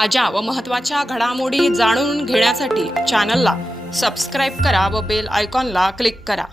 ताज्या व महत्त्वाच्या घडामोडी जाणून घेण्यासाठी चॅनलला सबस्क्राईब करा व बेल आयकॉनला क्लिक करा.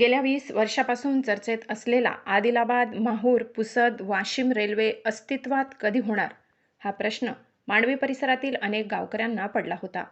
गेल्या वीस वर्षापासून चर्चेत असलेला आदिलाबाद माहूर पुसद वाशिम रेल्वे अस्तित्वात कधी होणार? हा प्रश्न मांडवी परिसरातील अनेक गावकऱ्यांना पडला होता.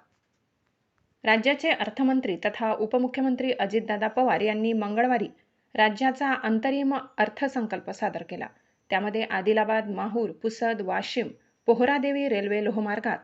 राज्याचे अर्थमंत्री तथा उपमुख्यमंत्री अजितदादा पवार यांनी मंगळवारी राज्याचा अंतरिम अर्थसंकल्प सादर केला. त्यामध्ये आदिलाबाद माहूर पुसद वाशिम पोहरादेवी रेल्वे लोहमार्गात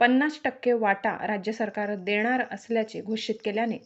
पन्नास टक्के वाटा राज्य सरकार देणार असल्याचे घोषित केल्याने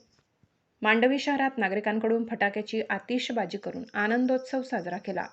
मांडवी शहरात नागरिकांकडून फटाक्याची आतिषबाजी करून आनंदोत्सव साजरा केला.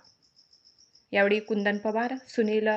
यावेळी कुंदन पवार सुनील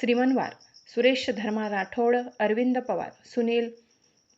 श्रीमनवार सुरेश धर्मा राठोड अरविंद पवार सुनील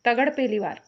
तगडपेलीवार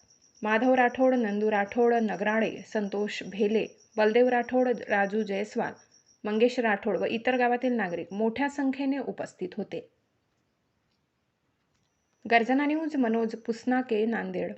माधव राठोड नंदू राठोड नगराळे संतोष भेले बलदेव राठोड राजू जयस्वाल मंगेश राठोड व इतर गावातील नागरिक मोठ्या संख्येने उपस्थित होते. गर्जना न्यूज मनोज पुसनाके नांदेड.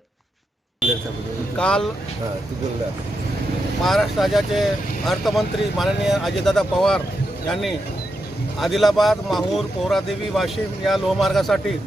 काल महाराष्ट्र राज्याचे अर्थमंत्री माननीय अजितदादा पवार यांनी आदिलाबाद माहूर पोहरादेवी वाशिम या लोहमार्गासाठी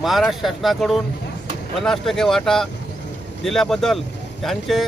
महाराष्ट्र शासनाकडून पन्नास टक्के वाटा दिल्याबद्दल त्यांचे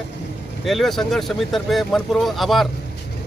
रेल्वे संघर्ष समितीतर्फे मनपूर्वक आभार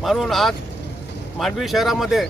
मानून आज मांडवी शहरामध्ये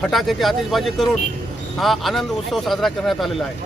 फटाक्याची आतिषबाजी करून हा आनंद उत्सव साजरा करण्यात आलेला आहे.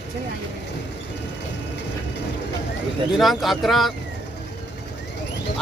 दिनांक अकरा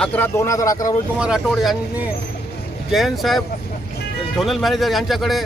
अकरा दोन हजार अकरा रोजी कुमार राठोड यांनी जयंत साहेब झोनल मॅनेजर यांच्याकडे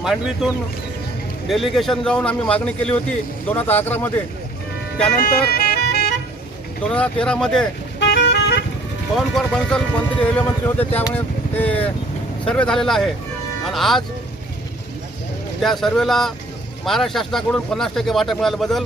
मांडवीतून डेलिगेशन जाऊन आम्ही मागणी केली होती दोन हजार अकरामध्ये. त्यानंतर दोन हजार तेरामध्ये पवनकुमार बन्सल मंत्री रेल्वे मंत्री होते त्यामुळे ते सर्वे झालेला आहे. आणि आज त्या सर्वेला महाराष्ट्र शासनाकडून पन्नास टक्के वाटा मिळाल्याबद्दल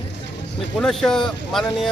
मी पुनश्च माननीय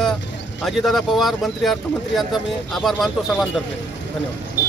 अजितदादा पवार मंत्री अर्थमंत्री यांचा मी आभार मानतो सर्वांतर्फे. धन्यवाद.